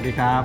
วัสดีครับ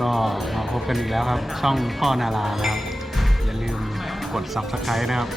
ก็มาพบกันอีกแล้วครับ ช่องพ่อนารานะครับ อย่าลืมกด subscribe นะครับ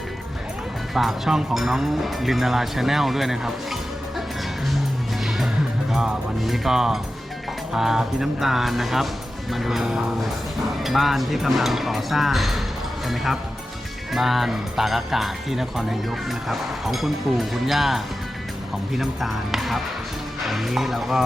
ฝากช่องของน้องลินนาราชาแนลด้วยนะครับ ก็วันนี้ก็พาพี่น้ำตาลนะครับ มาดูบ้านที่กำลังก่อสร้างใช่ไหมครับ บ้านตากอากาศที่นครนายกนะครับ ของคุณปู่คุณย่าของพี่น้ำตาลนะครับวันนี้เราก็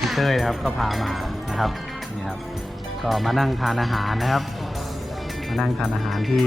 พี่เต้ยนะครับก็พามานะครับนี่ครับ ก็มานั่งทานอาหารนะครับ มานั่งทานอาหารที่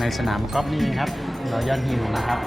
ในสนามกอล์ฟนี่ครับเราย่อนฮิวนะครับ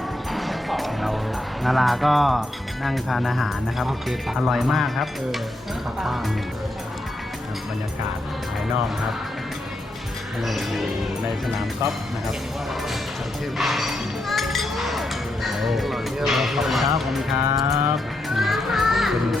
เรานาราก็นั่งทานอาหารนะครับอร่อยมากครับเออข้าวป้างบรรยากาศภายนอกครับนี่อยู่ในสนามกอล์ฟนะครับโอ้ขอบคุณครับขอบคุณครับ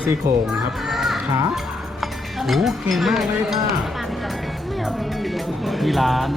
ซี่โครงนะครับขาโอ้เก่งมากเลยค่ะที่ร้าน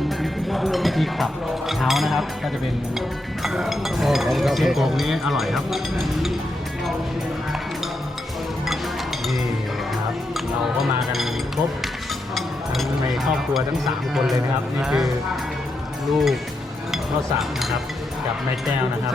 ที่ขับเฮานะครับ ก็จะเป็นซี่โครงนี้อร่อยครับนี่ครับ เราก็มากันครบทั้งในครอบครัวทั้ง 3 คนเลยนะครับ นี่คือลูกข้าวสารนะครับ กับแม่แก้วนะครับ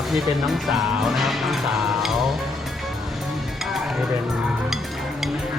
นะครับนี่เป็นน้องสาวนะครับน้องสาวนี่เป็น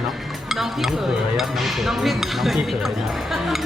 น้องน้องพี่น้องเขเขยยครับน้องเขยน้องพี่น้องพี่เขยครับ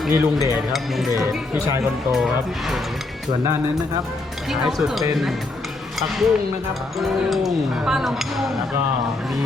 นี่ลุงเดชครับลุงเดชพี่ชายคนโตครับ ส่วนด้านนั้นนะครับท้ายสุดเป็นปักกุ้งนะครับกุ้งป้าน้องพุ่งแล้วก็มี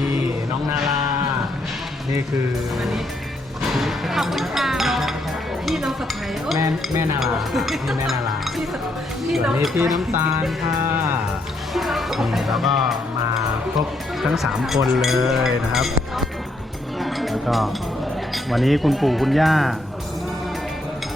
น้องนารานี่คือขอบคุณค่ะพี่น้องสะพ้ายโอ้แม่แม่นารานี่แม่นาราพี่สะส่พี่วนน้องนี้พี่น้ำตาลค่ะ นี่แล้วก็มาครบทั้ง 3 คนเลยนะครับ แล้วก็วันนี้คุณปู่คุณย่า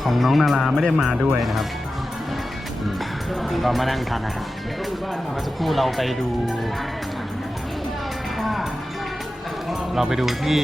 ของน้องนาราไม่ได้มาด้วยนะครับอืมก็มานั่งทานอาหารเมื่อสักครู่เราไปดู เราไปดูที่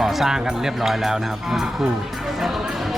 ก่อสร้างกันเรียบร้อยแล้วนะครับเมื่อสักครู่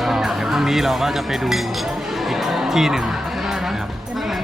ก็เดี๋ยวพรุ่งนี้เราก็จะไปดูอีกที่หนึ่ง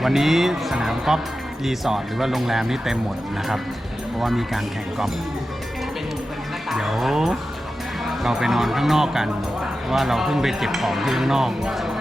วันนี้สนามกอล์ฟรีสอร์ทหรือว่าโรงแรมนี่เต็มหมดนะครับ เพราะว่ามีการแข่งกอล์ฟเดี๋ยวเราไปนอนข้างนอกกัน ว่าเราเพิ่งไปเก็บของที่ข้างนอก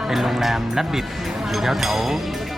เป็นโรงแรมแลบบิดอยู่แถวแถว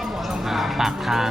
ๆปากทาง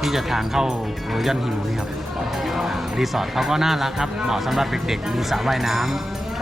ที่จะทางเข้าโรยัลฮิลนี่ครับรีสอร์ทเขาก็น่ารักครับเหมาะสำหรับเด็กๆ มีสระว่ายน้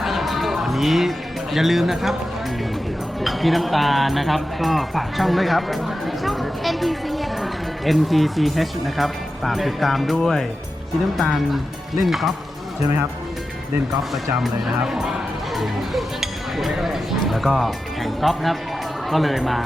ำวันนี้อย่าลืมนะครับพี่น้ำตาลนะครับ ก็ฝากช่องด้วยครับ NPC NTCH นะครับฝากติดตามด้วยพี่น้ำตาลเล่นกอล์ฟใช่ไหมครับ เล่นกอล์ฟประจำเลยนะครับ แล้วก็แข่งกอล์ฟนะครับ ก็เลยมา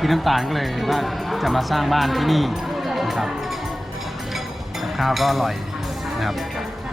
พี่น้ำตาลก็เลยว่าจะมาสร้างบ้านที่นี่นะครับกับข้าวก็อร่อยนะครับ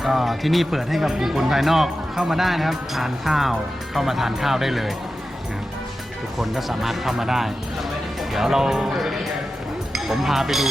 ก็ที่นี่เปิดให้กับบุคคลภายนอกเข้ามาได้นะครับ ทานข้าวเข้ามาทานข้าวได้เลยนะครับทุกคนก็สามารถเข้ามาได้ เดี๋ยวเรา ผมพาไปดู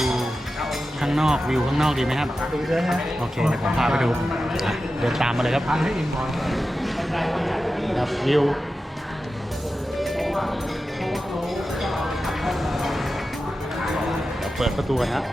ข้างนอกวิวข้างนอกดีไหมครับ โอเคเดี๋ยวผมพาไปดูเดินตามมาเลยครับครับวิวเดี๋ยวเปิดประตูกันนะ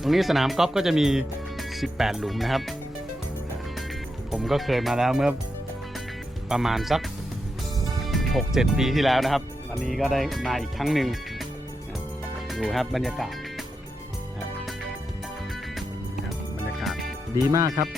ตรงนี้สนามกอล์ฟก็จะมี 18 หลุมนะครับ ผมก็เคยมาแล้วเมื่อประมาณสัก 6-7 ปีที่แล้วนะครับ อันนี้ก็ได้มาอีกครั้งหนึ่งดูครับบรรยากาศบรรยากาศดีมากครับ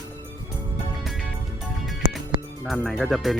ด้านในก็จะเป็น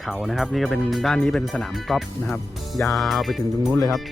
เขานะครับ นี่ก็เป็นด้านนี้เป็นสนามกอล์ฟนะครับ ยาวไปถึงตรงนู้นเลยครับ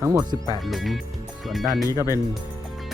ทั้งหมด 18 หลุม ส่วนด้านนี้ก็เป็น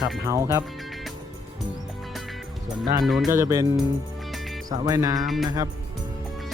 ขับเฮาส์ครับ ส่วนด้านนู้นก็จะเป็นสระว่ายน้ำนะครับ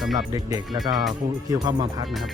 สำหรับเด็กๆ แล้วก็ผู้ที่เข้ามาพักนะครับ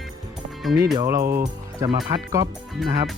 ตรงนี้เดี๋ยวเราจะมาพัดก๊อล์ฟนะครับ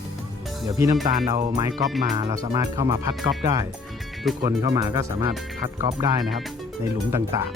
เดี๋ยวพี่น้ำตาลเอาไม้ก๊อล์ฟมา เราสามารถเข้ามาพัดก๊อล์ฟได้ ทุกคนเข้ามาก็สามารถพัดก๊อล์ฟได้นะครับ ในหลุมต่าง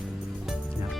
ๆนะ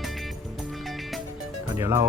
ก็เดี๋ยวเรา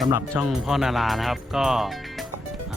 สำหรับช่องพ่อนารานะครับ ก็อ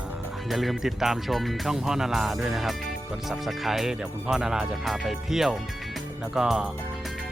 อย่าลืมติดตามชมช่องพ่อนาราด้วยนะครับกด subscribe เดี๋ยวคุณพ่อนาราจะพาไปเที่ยว แล้วก็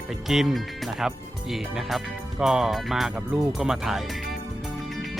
ไปกินนะครับอีกนะครับ ก็มากับลูกก็มาถ่าย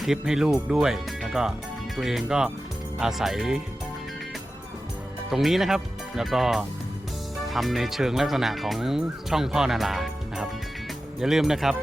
คลิปให้ลูกด้วย แล้วก็ตัวเองก็อาศัย ตรงนี้นะครับ แล้วก็ทำในเชิงลักษณะของช่องพ่อนารานะครับ อย่าลืมนะครับ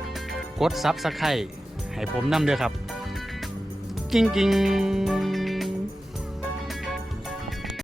กดซับสไครต์ให้ผมนำด้วยครับ กิ้งกิ้ง